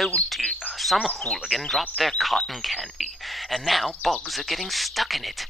Oh dear, some hooligan dropped their cotton candy, and now bugs are getting stuck in it.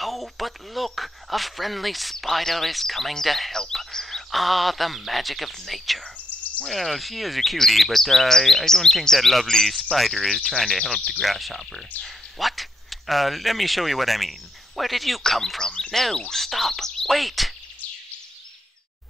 Oh, but look, a friendly spider is coming to help. Ah, the magic of nature. Well, she is a cutie, but uh, I don't think that lovely spider is trying to help the grasshopper. What? Uh, let me show you what I mean. Where did you come from? No, stop. Wait.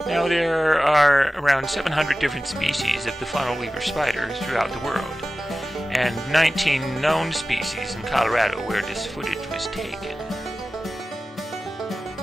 Now, there around 700 different species of the funnel weaver spiders throughout the world, and 19 known species in Colorado where this footage was taken.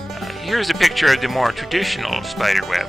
Uh, here's a picture of the more traditional spider web.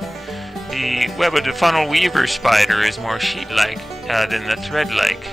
The web of the funnel weaver spider is more sheet-like uh, than the thread-like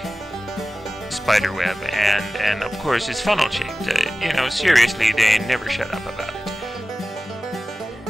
spider web, and, and of course is funnel-shaped. Uh, you know, seriously, they never shut up about it.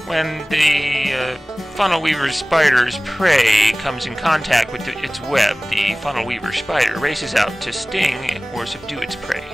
When the uh, funnel weaver spider's prey comes in contact with the, its web, the funnel weaver spider races out to sting or subdue its prey.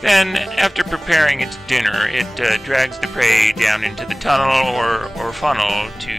Then, after preparing its dinner, it uh, drags the prey down into the tunnel or, or funnel to,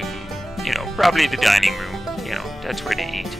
you know, probably the dining room. You know, that's where they eat.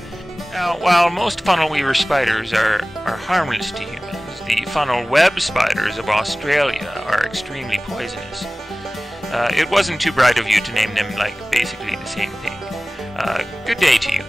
Now, while most funnel weaver spiders are, are harmless to humans, the funnel web spiders of Australia are extremely poisonous. Uh, it wasn't too bright of you to name them like basically the same thing. Uh, good day to you,